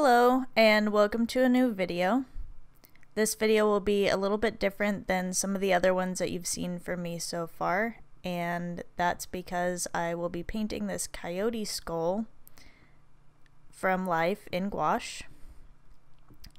Hello and welcome to a new video. This video will be a little bit different than some of the other ones that you've seen from me so far and that's because I will be painting this coyote skull from life in gouache.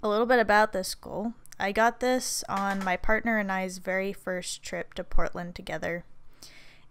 A little bit about this skull. I got this on my partner and I's very first trip to Portland together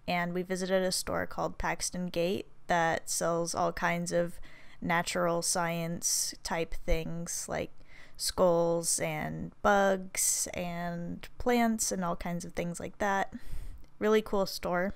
and we visited a store called Paxton Gate that sells all kinds of natural science type things like skulls and bugs and plants and all kinds of things like that. Really cool store.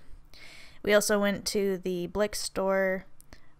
We also went to the Blick store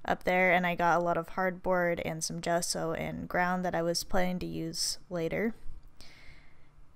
up there and I got a lot of hardboard and some gesso and ground that I was planning to use later.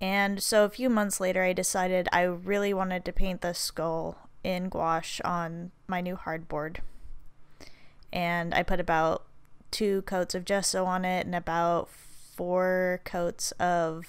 And so a few months later I decided I really wanted to paint the skull in gouache on my new hardboard. And I put about two coats of gesso on it and about four coats of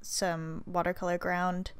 some watercolor ground.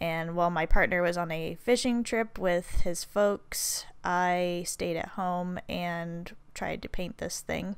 And while my partner was on a fishing trip with his folks, I stayed at home and tried to paint this thing.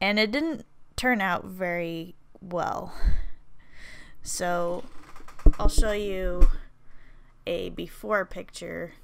And it didn't turn out very well. So I'll show you a before picture.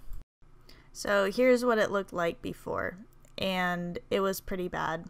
So here's what it looked like before, and it was pretty bad.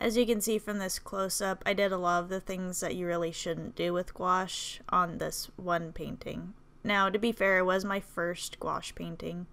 As you can see from this close-up, I did a lot of the things that you really shouldn't do with gouache on this one painting. Now, to be fair, it was my first gouache painting,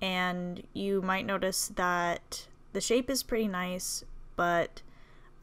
and you might notice that the shape is pretty nice, but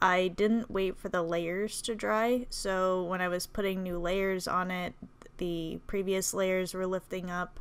I didn't wait for the layers to dry, so when I was putting new layers on it, the previous layers were lifting up,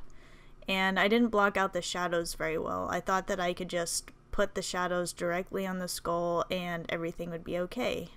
and I didn't block out the shadows very well. I thought that I could just put the shadows directly on the skull and everything would be okay.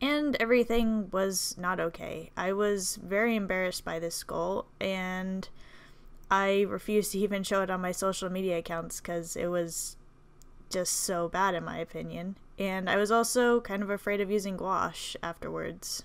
And everything was not okay. I was very embarrassed by this skull, and I refused to even show it on my social media accounts because it was just so bad in my opinion. And I was also kind of afraid of using gouache afterwards.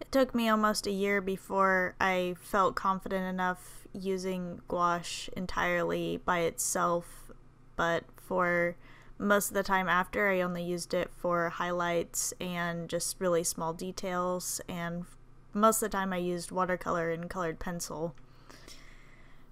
It took me almost a year before I felt confident enough using gouache entirely by itself, but for most of the time after, I only used it for highlights and just really small details, and most of the time I used watercolor and colored pencil.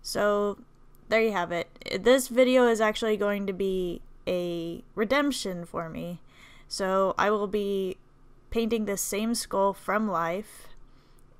So there you have it. This video is actually going to be a redemption for me. So I will be painting this same skull from life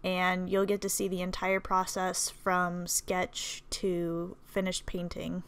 and you'll get to see the entire process from sketch to finished painting.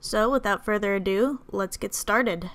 So without further ado, let's get started.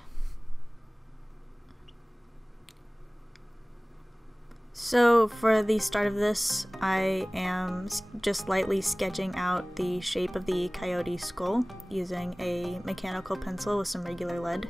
So for the start of this, I am just lightly sketching out the shape of the coyote skull using a mechanical pencil with some regular lead.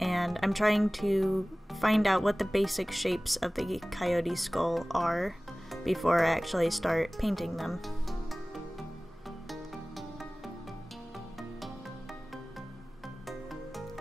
And I'm trying to find out what the basic shapes of the coyote skull are before I actually start painting them.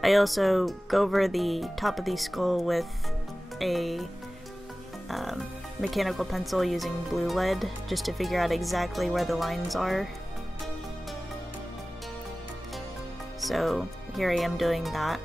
I also go over the top of the skull with a um, mechanical pencil using blue lead just to figure out exactly where the lines are. So here I am doing that.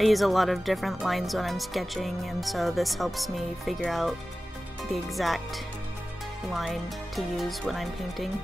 I use a lot of different lines when I'm sketching and so this helps me figure out the exact line to use when I'm painting.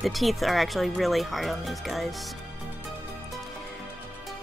The teeth are actually really hard on these guys.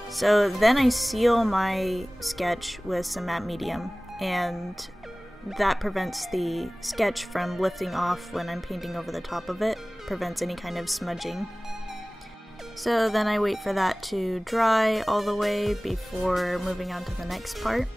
So then I seal my sketch with some matte medium and that prevents the sketch from lifting off when I'm painting over the top of it, prevents any kind of smudging. So then I wait for that to dry all the way before moving on to the next part.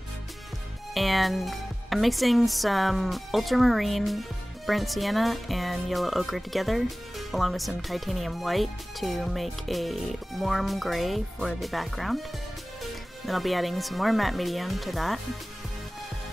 And I'm mixing some ultramarine burnt sienna and yellow ochre together along with some titanium white to make a warm gray for the background. Then I'll be adding some more matte medium to that.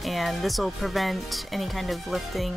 And this will prevent any kind of lifting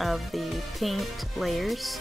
of the paint layers.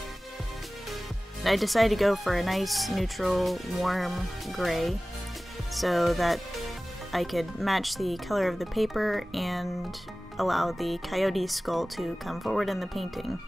I decided to go for a nice neutral warm gray so that I could match the color of the paper and allow the coyote skull to come forward in the painting.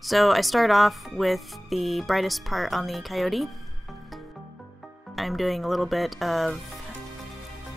So I start off with the brightest part on the coyote. I'm doing a little bit of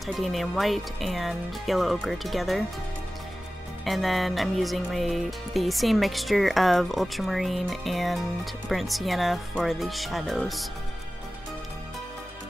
titanium white and yellow ochre together. And then I'm using my, the same mixture of ultramarine and burnt sienna for the shadows.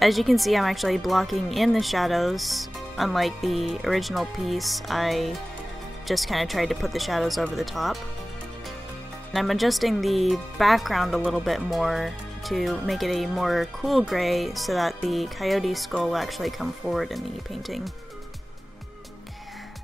As you can see, I'm actually blocking in the shadows. Unlike the original piece, I just kind of tried to put the shadows over the top. And I'm adjusting the background a little bit more to make it a more cool gray so that the coyote skull will actually come forward in the painting.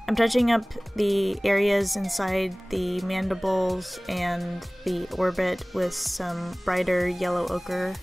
I'm touching up the areas inside the mandibles and the orbit with some brighter yellow ochre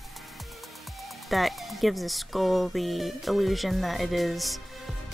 that gives the skull the illusion that it is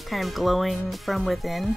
kind of glowing from within.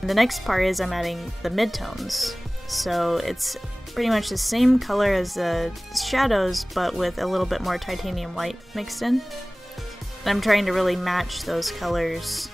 The next part is I'm adding the midtones. So it's pretty much the same color as the shadows, but with a little bit more titanium white mixed in. And I'm trying to really match those colors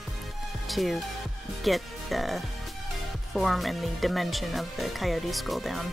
to get the form and the dimension of the coyote skull down.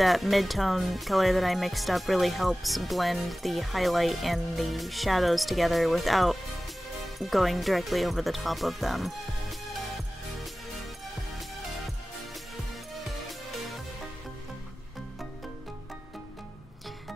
that mid-tone color that I mixed up really helps blend the highlight and the shadows together without going directly over the top of them.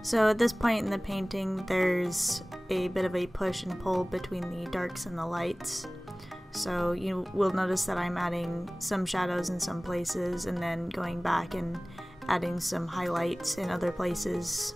So at this point in the painting there's a bit of a push and pull between the darks and the lights. So you will notice that I'm adding some shadows in some places and then going back and adding some highlights in other places.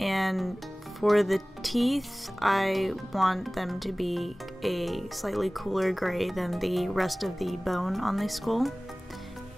And for the teeth, I want them to be a slightly cooler gray than the rest of the bone on the skull.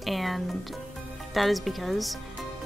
And that is because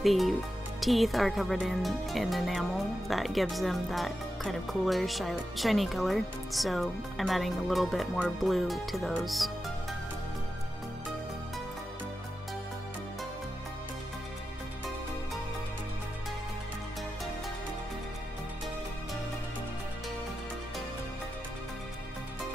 the teeth are covered in, in enamel that gives them that kind of cooler, shiny color. So I'm adding a little bit more blue to those.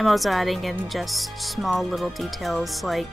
I'm also adding in just small little details like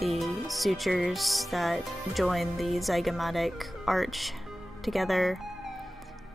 the sutures that join the zygomatic arch together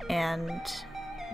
and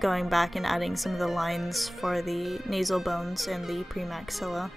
going back and adding some of the lines for the nasal bones and the premaxilla.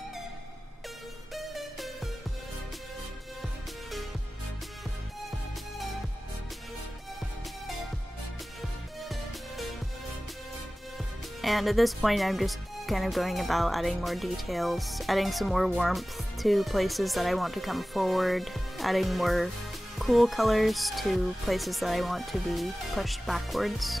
And at this point I'm just kind of going about adding more details, adding some more warmth to places that I want to come forward, adding more cool colors to places that I want to be pushed backwards,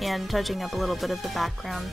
and touching up a little bit of the background.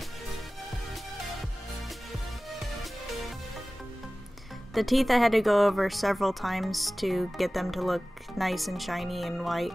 The teeth I had to go over several times to get them to look nice and shiny and white.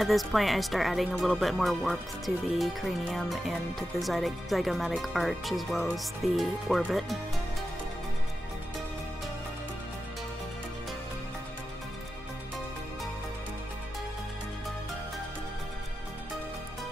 At this point I start adding a little bit more warmth to the cranium and to the zygomatic arch as well as the orbit.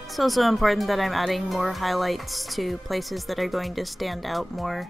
It's also important that I'm adding more highlights to places that are going to stand out more.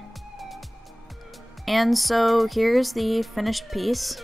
And so here's the finished piece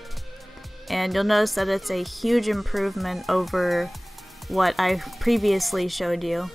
and you'll notice that it's a huge improvement over what I previously showed you.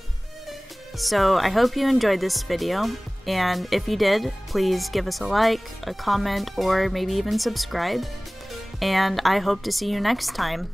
So I hope you enjoyed this video, and if you did, please give us a like, a comment, or maybe even subscribe, and I hope to see you next time.